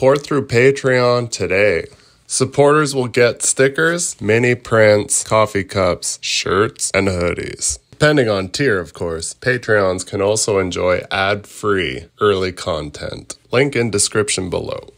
Support through Patreon today. Supporters will get stickers, mini prints, coffee cups, shirts, and hoodies. Depending on tier, of course, Patreons can also enjoy ad free early content. Link in description below.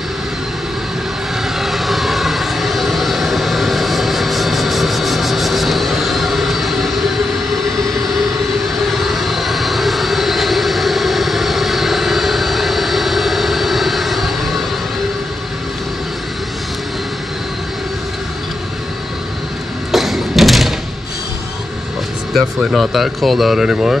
It's definitely not that cold out anymore.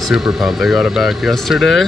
Super pumped. I got it back yesterday.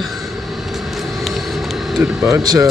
Did a bunch of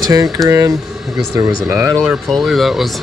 tinkering. I guess there was an idler pulley that was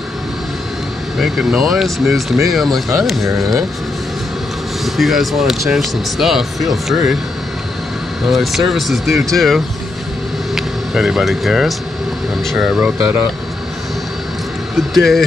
making noise. News to me. I'm like, I didn't hear anything. If you guys want to change some stuff, feel free. Well, like services do too. If anybody cares. I'm sure I wrote that up the day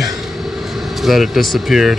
that it disappeared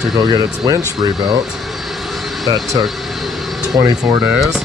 to go get its winch rebuilt. That took 24 days.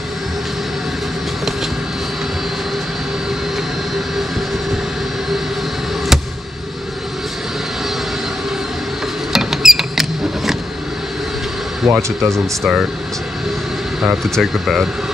Watch it doesn't start. I have to take the bed.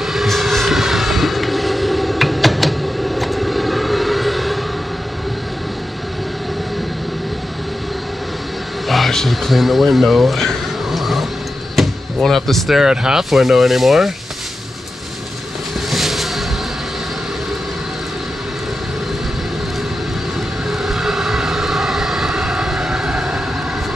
Have cleaned the window. Won't have to stare at half window anymore.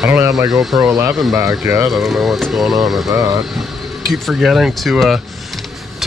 I don't have my GoPro 11 back yet. I don't know what's going on with that. Keep forgetting to uh,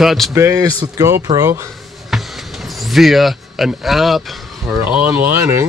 touch base with GoPro via an app or onlining.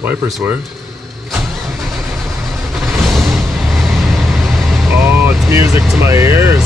Wipers work. Oh, it's music to my ears.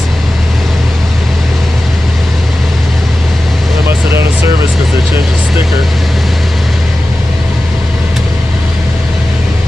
I must have done a service because they changed the sticker.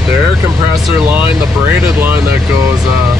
The air compressor line, the braided line that goes uh,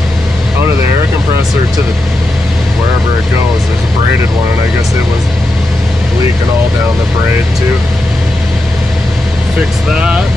out of the air compressor to the wherever it goes, there's a braided one, and I guess it was leaking all down the braid too. Fix that.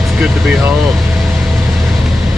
It's good to be home.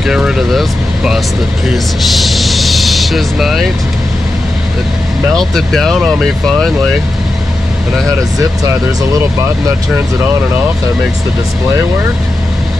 Get rid of this busted piece of shiznite. It melted down on me finally. And I had a zip tie. There's a little button that turns it on and off that makes the display work.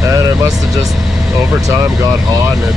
And it must have just over time got hot and it,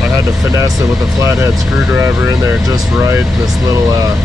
I had to finesse it with a flathead screwdriver in there just right. This little, uh,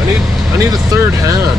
I need, I need a third hand.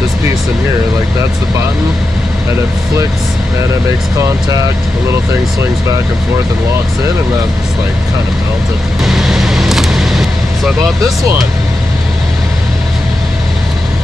This piece in here, like that's the button and it flicks and it makes contact. The little thing swings back and forth and locks in and that's like kind of melted. So I bought this one.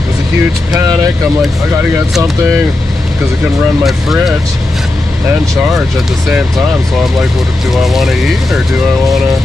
It was a huge panic. I'm like, I gotta get something because it can run my fridge and charge at the same time. So I'm like, what do I want to eat or do I want to?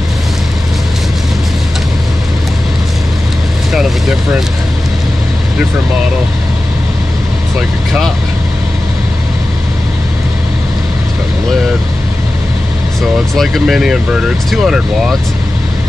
Kind of a different, different model. It's like a cup. It's got a lid. So it's like a mini inverter. It's 200 watts.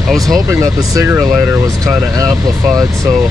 I was hoping that the cigarette lighter was kind of amplified, so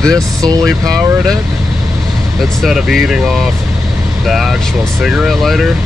this solely powered it instead of eating off the actual cigarette lighter.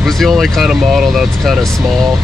It was the only kind of model that's kind of small.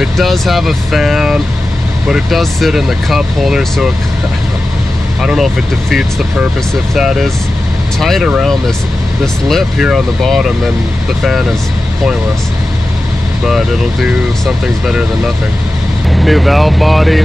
It does have a fan, but it does sit in the cup holder, so it, I don't know if it defeats the purpose. If that is tight around this this lip here on the bottom, then the fan is pointless. But it'll do something's better than nothing. New valve body.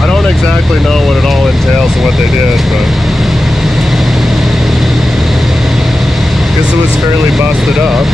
I don't exactly know what it all entails and what they did, but I guess it was fairly busted up.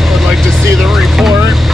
I would like to see the report.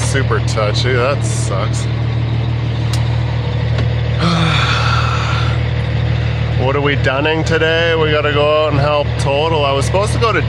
Super touchy. That sucks. what are we dunning today? We gotta go out and help total. I was supposed to go to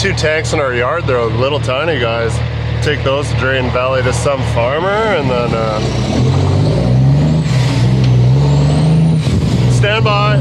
two tanks in our yard. They're little tiny guys. Take those to Drayton Valley to some farmer and then uh, stand by.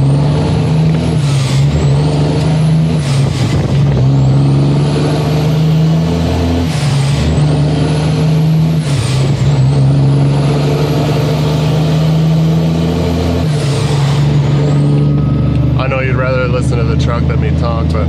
I know you'd rather listen to the truck than me talk, but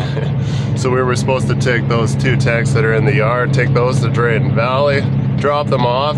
so we were supposed to take those two tanks that are in the yard, take those to Drayton Valley, drop them off,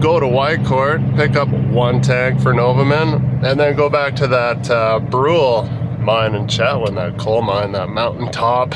go to Whitecourt, pick up one tank for Novaman, and then go back to that uh, Brule mine in Chetwynd, that coal mine, that mountaintop,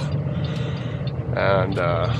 and uh,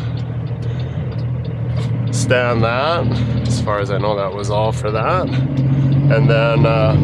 stand that. As far as I know, that was all for that. And then uh,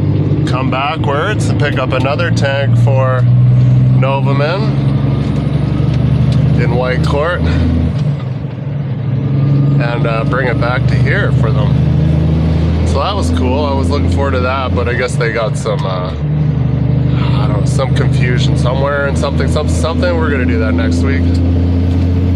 come backwards and pick up another tank for Novaman in Whitecourt and uh, bring it back to here for them. So that was cool. I was looking forward to that, but I guess they got some, uh, I don't know, some confusion somewhere and something, something, something. We're gonna do that next week,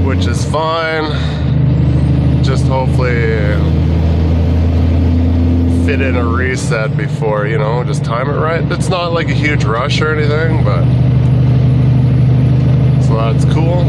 which is fine. Just hopefully fit in a reset before, you know, just time it right. It's not like a huge rush or anything, but so that's cool.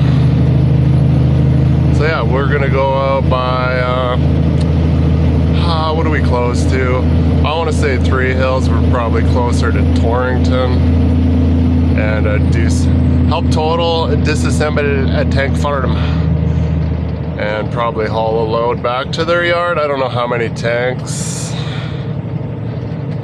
So yeah, we're gonna go out by, uh, uh, what are we close to? I want to say Three Hills. We're probably closer to Torrington and uh. Help total disassemble a tank farm and probably haul a load back to their yard. I don't know how many tanks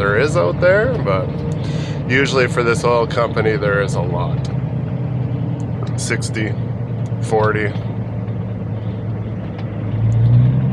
there is out there, but usually for this oil company there is a lot. 60, 40.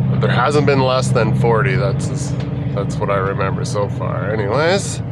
But there hasn't been less than 40. That's that's what I remember so far. Anyways.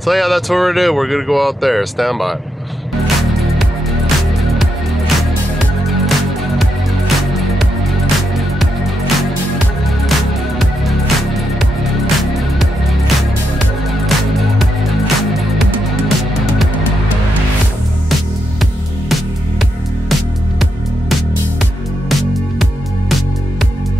So yeah, that's what we're gonna. We're gonna go out there. Stand by.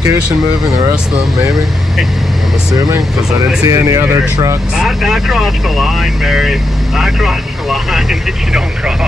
Location moving the rest of them, maybe. I'm assuming, because I didn't see any other trucks. Not, not cross the line, Barry. Not cross the line that you don't cross.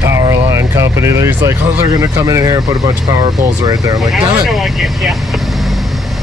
Power line company. He's like, oh, they're gonna come in here and put a bunch of power poles right there. I'm like, I damn it. I can, yeah.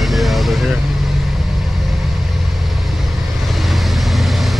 And yeah, they're here.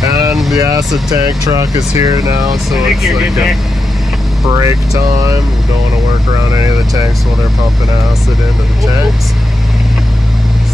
And the acid tank truck is here now, so I think it's like a break time. We don't want to work around any of the tanks while they're pumping acid into the tanks.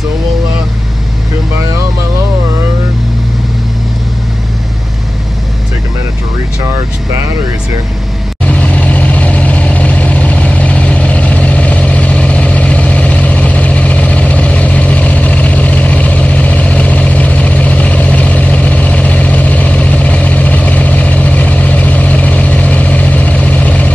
So we'll uh, kumbaya, my lord. Take a minute to recharge batteries here.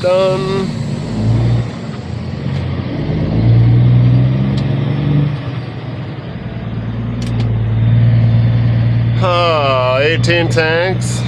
Done. Uh, 18 tanks.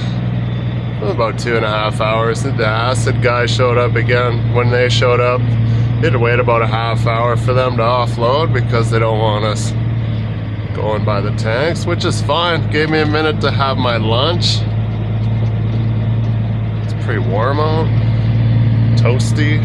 About two and a half hours. The acid guy showed up again. When they showed up, they had to wait about a half hour for them to offload because they don't want us going by the tanks, which is fine. Gave me a minute to have my lunch. It's pretty warm out, toasty.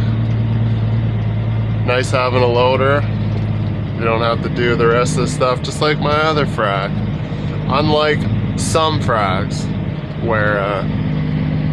Nice having a loader. You don't have to do the rest of the stuff just like my other frac. Unlike some fracs where uh,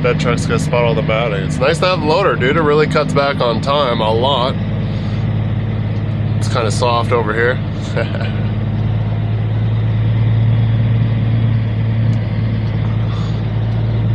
bed trucks gotta spot all the matting. It's nice to have a loader, dude. It really cuts back on time a lot. It's kind of soft over here.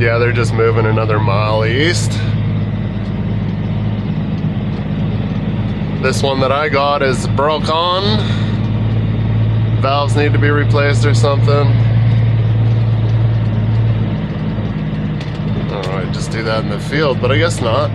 yeah, they're just moving another mile east. This one that I got is broke on. Valves need to be replaced or something. Alright, just do that in the field, but I guess not.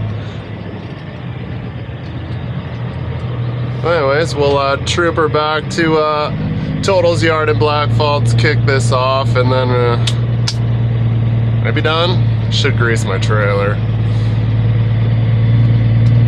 Anyways, we'll uh, troop her back to uh, Total's Yard in Blackfalds, kick this off, and then uh, maybe done. Should grease my trailer.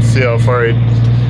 See how far he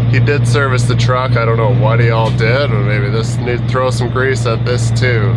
he did service the truck. I don't know what he all did, or maybe this need throw some grease at this too.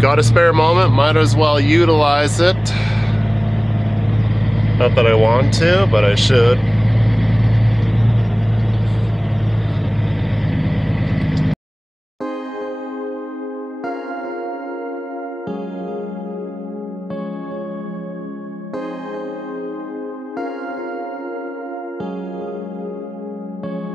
Got a spare moment, might as well utilize it. Not that I want to, but I should.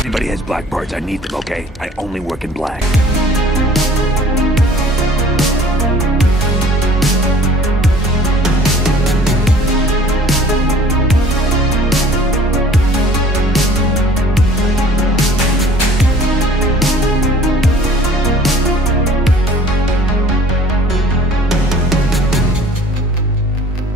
anybody has black parts, I need them, okay? I only work in black.